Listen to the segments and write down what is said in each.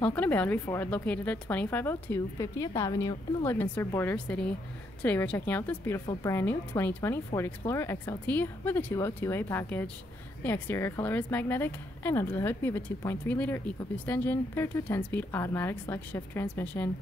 Welcome to Boundary Ford, located at 2502 50th Avenue in the Lloydminster border city. Today we're checking out this beautiful brand new 2020 Ford Explorer XLT with a 202A package. The exterior color is magnetic, and under the hood we have a 2.3 liter EcoBoost engine paired to a 10 speed automatic select shift transmission.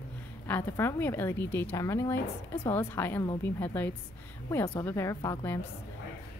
At the front we have LED daytime running lights as well as high and low beam headlights. We also have a pair of fog lamps.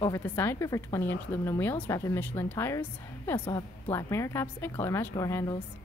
Over at the side we have our 20 inch aluminum wheels wrapped in Michelin tires. We also have black mirror caps and color matched door handles.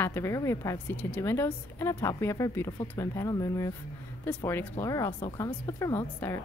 At the rear, we have privacy tinted windows, and up top, we have our beautiful twin panel moonroof. This Ford Explorer also comes with remote start.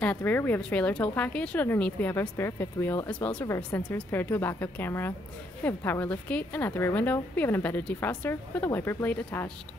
At the rear, we have a trailer tow package, and underneath, we have our spare fifth wheel, as well as reverse sensors paired to a backup camera. We have a power liftgate, and at the rear window, we have an embedded defroster with a wiper blade attached.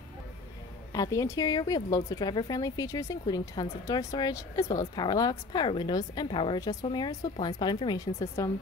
At the interior, we have loads of driver-friendly features, including tons of door storage, as well as power locks, power windows, and power adjustable mirrors with blind spot information system.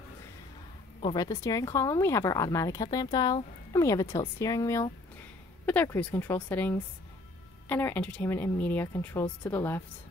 Over at the steering column, we have our automatic headlamp dial, and we have a tilt steering wheel with our cruise control settings and our entertainment and media controls to the left.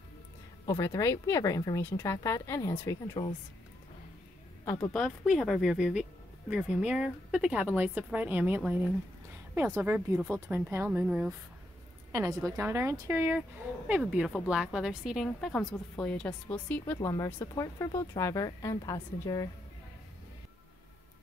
Over at the right, we have our information trackpad and hands-free controls. Up above, we have our rear view, rear view mirror with the cabin lights that provide ambient lighting. We also have our beautiful twin panel moonroof. And as you look down at our interior, we have a beautiful black leather seating that comes with a fully adjustable seat with lumbar support for both driver and passenger.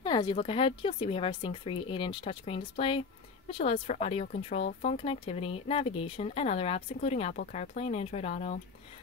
And as you look ahead, you'll see we have our Sync 3 8-inch touchscreen display, which allows for audio control, phone connectivity, navigation, and other apps including Apple CarPlay and Android Auto.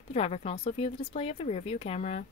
The driver can also view the display of the rear view camera.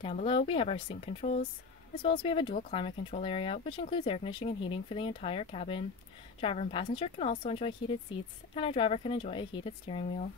Down below, we have our sync controls, as well as we have a dual climate control area, which includes air conditioning and heating for the entire cabin. Driver and passenger can also enjoy heated seats, and our driver can enjoy a heated steering wheel.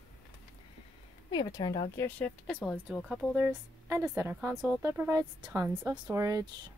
We have a turn dog gear shift, as well as dual cup holders, and a center console that provides tons of storage.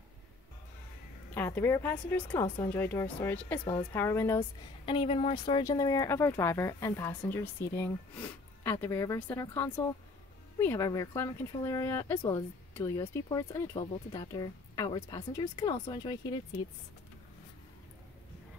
At the rear, passengers can also enjoy door storage as well as power windows, and even more storage in the rear of our driver and passenger seating. At the rear of our center console, we have our rear climate control area as well as dual USB ports and a 12 volt adapter. Outwards passengers can also enjoy heated seats.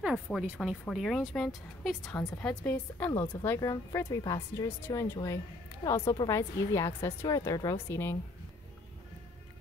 In our 40-20-40 arrangement leaves tons of headspace and loads of legroom for three passengers to enjoy. It also provides easy access to our third row seating.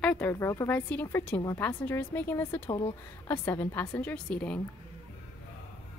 Our third row provides seating for two more passengers, making this a total of seven passenger seating.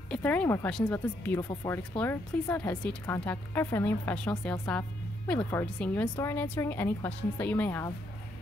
If there are any more questions about this beautiful Ford Explorer, please don't hesitate to contact our friendly and professional sales staff. We look forward to seeing you in store and answering any questions that you may have.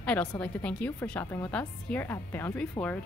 I'd also like to thank you for shopping with us here at Boundary Ford.